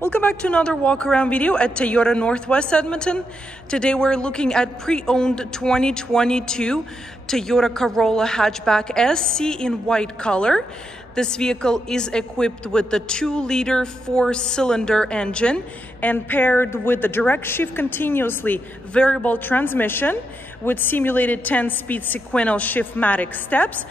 Welcome back to another walk around video at Toyota Northwest Edmonton. Today we're looking at pre-owned 2022 Toyota Corolla hatchback SC in white color. This vehicle is equipped with the 2-liter 4-cylinder engine and paired with the direct shift continuously variable transmission with simulated 10-speed sequential shiftmatic steps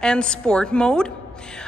and sport mode.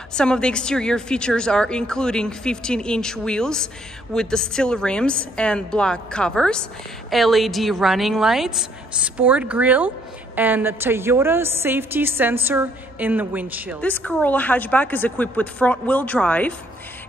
Some of the exterior features are including 15-inch wheels with the steel rims and black covers, LED running lights, sport grille, and Toyota safety sensor in the windshield. This Corolla hatchback is equipped with front-wheel drive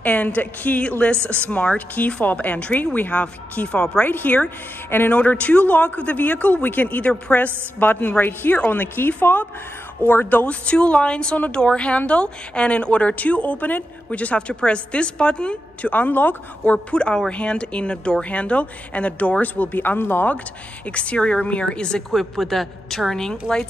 and keyless smart key fob entry. We have key fob right here. And in order to lock the vehicle, we can either press button right here on the key fob or those two lines on the door handle. And in order to open it, we just have to press this button to unlock or put our hand in the door handle and the doors will be unlocked. Exterior mirror is equipped with a turning light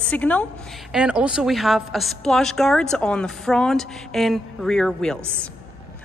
signal. And also we have a splash guards on the front and rear wheels.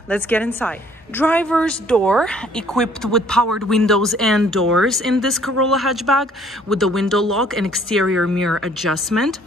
Let's get inside. Driver's door equipped with powered windows and doors in this Corolla hatchback with the window lock and exterior mirror adjustment.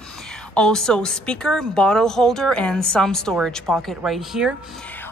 Also speaker, bottle holder, and some storage pocket right here.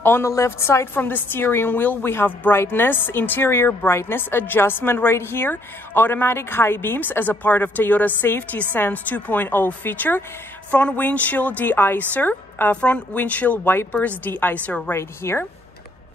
On the left side from the steering wheel, we have brightness, interior brightness adjustment right here, automatic high beams as a part of Toyota Safety Sense 2.0 feature, front windshield de-icer, uh, front windshield wipers de-icer right here.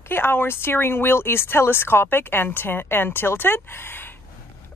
Okay, our steering wheel is telescopic and, and tilted.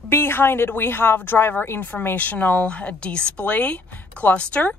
Behind it, we have driver informational display cluster.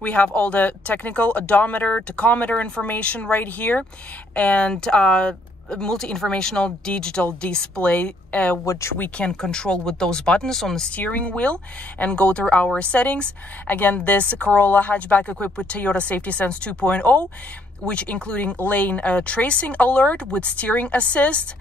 We have all the technical odometer, tachometer information right here, and uh, multi-informational digital display uh, which we can control with those buttons on the steering wheel and go through our settings again this corolla hatchback equipped with toyota safety sense 2.0 which including lane uh, tracing alert with steering assist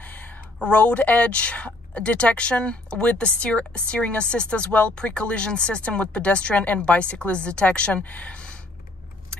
road edge detection with the steer, steering assist as well, pre-collision system with pedestrian and bicyclist detection,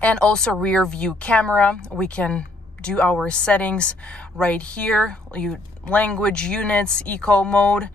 and also rear view camera. We can do our settings right here, you language units, eco mode,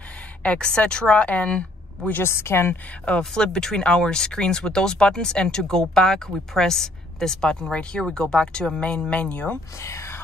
etc. And we just can uh, flip between our screens with those buttons. And to go back, we press this button right here. We go back to a main menu.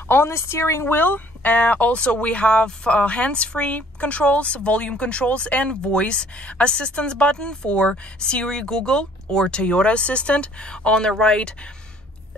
On the steering wheel, uh, also we have uh, hands-free controls, volume controls, and voice assistance button for Siri, Google, or Toyota Assistant. On the right,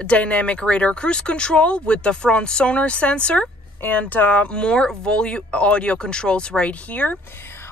dynamic radar cruise control with the front sonar sensor and uh, more volume audio controls right here.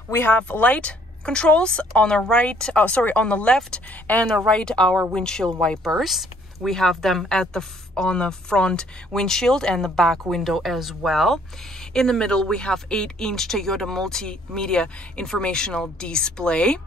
We have light controls on the right, uh, sorry, on the left and the right, our windshield wipers. We have them at the on the front windshield and the back window as well. In the middle, we have 8-inch Toyota multimedia informational display,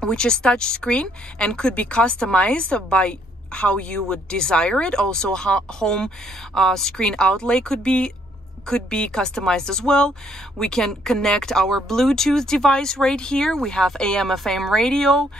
which is touchscreen and could be customized by how you would desire it. Also, home uh, screen outlay could be could be customized as well. We can connect our Bluetooth device right here. We have AM FM radio.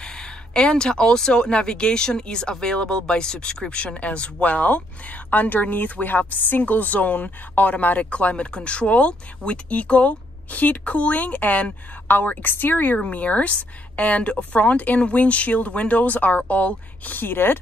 And also navigation is available by subscription as well. Underneath we have single zone automatic climate control with eco heat cooling and our exterior mirrors and front and windshield windows are all heated.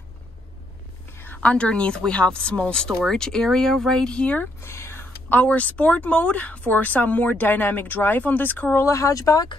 Underneath we have small storage area right here. Our sport mode for some more dynamic drive on this Corolla hatchback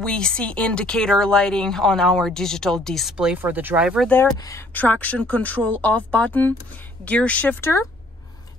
we see indicator lighting on our digital display for the driver there, traction control off button, gear shifter,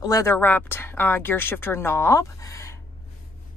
leather wrapped uh, gear shifter knob.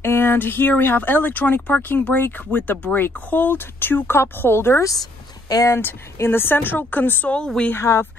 And here we have electronic parking brake with the brake hold, two cup holders. And in the central console, we have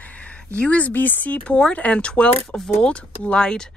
USB-C port and 12 volt light,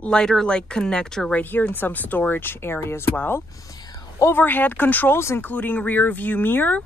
lighter like connector right here in some storage area as well. Overhead controls including rear view mirror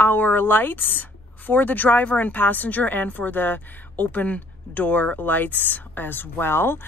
our lights for the driver and passenger and for the open door lights as well.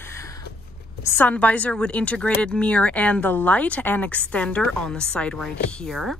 Sun visor with integrated mirror and the light and extender on the side right here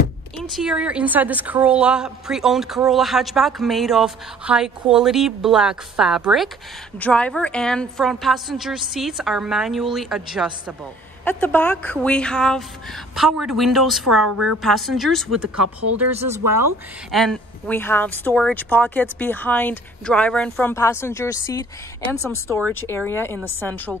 Interior inside this Corolla, pre-owned Corolla hatchback made of high quality black fabric. Driver and front passenger seats are manually adjustable. At the back, we have powered windows for our rear passengers with the cup holders as well. And we have storage pockets behind driver and front passenger seat and some storage area in the central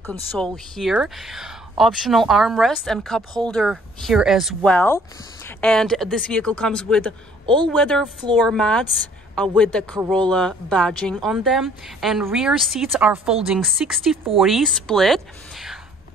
console here. Optional armrest and cup holder here as well. And this vehicle comes with all-weather floor mats uh, with the Corolla badging on them. And rear seats are folding 60-40 split.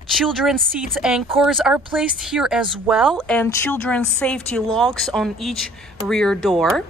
Children's seats anchors are placed here as well and children's safety locks on each rear door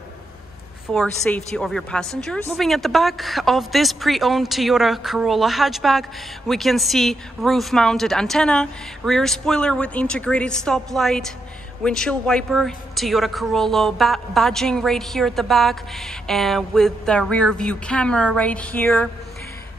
for safety of your passengers. Moving at the back of this pre-owned Toyota Corolla hatchback, we can see roof-mounted antenna, rear spoiler with integrated stoplight, windshield wiper, Toyota Corolla ba badging right here at the back, and with the rear view camera right here.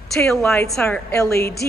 Tail lights are LED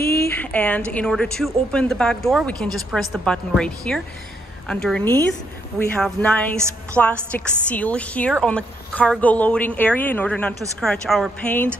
and in order to open the back door we can just press the button right here. Underneath we have nice plastic seal here on the cargo loading area in order not to scratch our paint.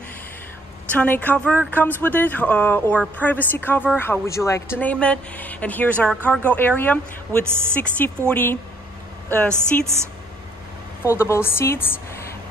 Tonneau cover comes with it uh, or privacy cover, how would you like to name it. And here's our cargo area with 60-40 uh, seats, foldable seats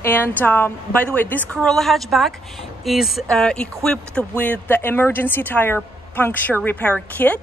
and um, by the way, this Corolla hatchback is uh, equipped with the emergency tire puncture repair kit.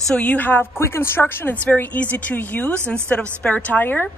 So you have quick instruction. It's very easy to use instead of spare tire.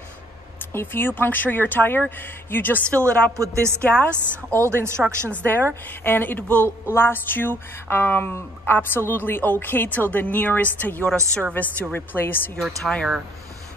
If you puncture your tire, you just fill it up with this gas, all the instructions there, and it will last you um, absolutely okay till the nearest Toyota service to replace your tire.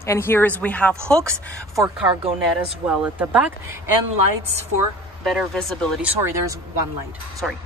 And here is we have hooks for cargo net as well at the back and lights for better visibility. Sorry, there's one light, sorry.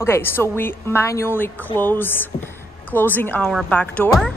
Okay, so we manually close, closing our back door.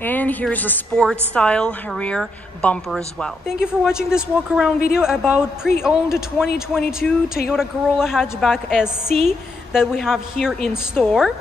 And here's a sport style rear bumper as well. Thank you for watching this walk around video about pre-owned 2022 Toyota Corolla hatchback SC that we have here in store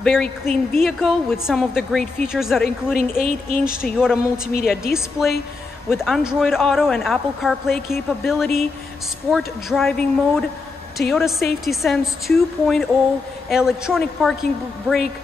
very clean vehicle with some of the great features that are including 8-inch Toyota multimedia display with Android Auto and Apple CarPlay capability, sport driving mode, Toyota Safety Sense 2.0, electronic parking brake,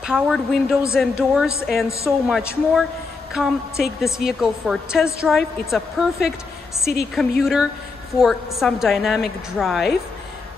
powered windows and doors, and so much more. Come take this vehicle for a test drive. It's a perfect city commuter for some dynamic drive.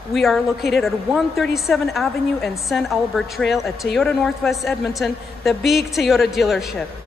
We are located at 137 Avenue and St. Albert Trail at Toyota Northwest Edmonton, the big Toyota dealership.